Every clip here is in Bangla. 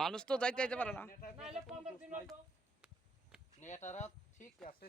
মানুষ তো যাইতে যাইতে পারে না। ঠিক আছে।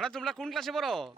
মানে তোমরা কোন ক্লাসে পড়ো?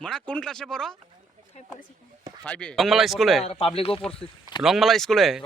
মানে কোন ক্লাসে পড়ো? ফাইভে রংমালা স্কুলে? পাবলিকও পড়ছি। রংমালা স্কুলে?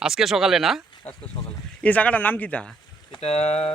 আজকে সকালে না? আজকে সকালে। এই জায়গাটার নাম কিতা এটা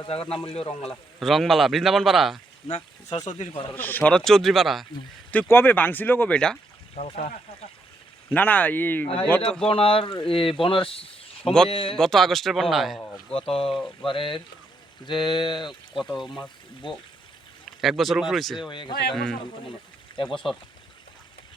জায়গার নাম হলো রংমালা। রংমালা বৃন্দাবন পাড়া? না শরৎ চৌধুরী পাড়া। তুই কবে ভাঙছিল কবে এটা? না না এই গত বনার বনার গত- আগস্টের বন্যায়। গতবারের যে কত মাস এক বছর উপর হয়েছে। এক বছর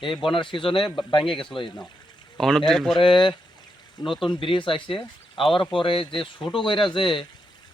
এই বনার সিজনে ভাঙে গেছিল এই নাও। এরপরে নতুন ব্রিজ আইছে। আওয়ার পরে যে ছোট কইরা যে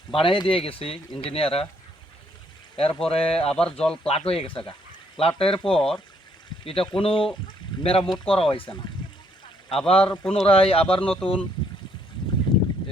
বানিয়ে দিয়ে গেছি ইঞ্জিনিয়াররা এরপরে আবার জল প্লাট হয়ে গেছে গা। প্লাটের পর এটা কোনো মেরামত করা হয়েছে না। আবার পুনরায় আবার নতুন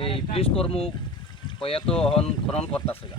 এই ব্রিজ কর্ম হয়ে তো হন খনন করতেছে গা।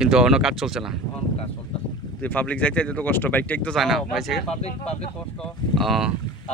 কিন্তু অন্য কাজ চলছে না। পাবলিক যাইতে তো কষ্ট বাইক টেক তো যায় না পাইছে পাবলিক পাবলিক কষ্ট।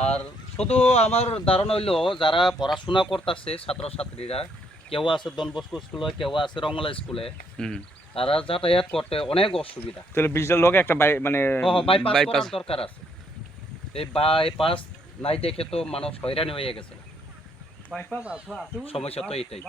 আর শুধু আমার ধারণা হইল যারা পড়াশোনা করতেছে ছাত্রছাত্রীরা কেউ আছে ডনবস্কো স্কুলে কেউ আছে রংলা স্কুলে তারা যাতায়াত করতে অনেক অসুবিধা। তাহলে বিশটার লগে একটা বাই মানে বাইপাস বাইপাস দরকার আছে। এই বাইপাস নাই দেখে তো মানুষ হয়রানি হয়ে গেছে। সমস্যা তো এটাই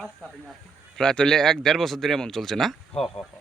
প্রায় তাহলে এক দেড় বছর ধরে এমন চলছে না? হ হ হ।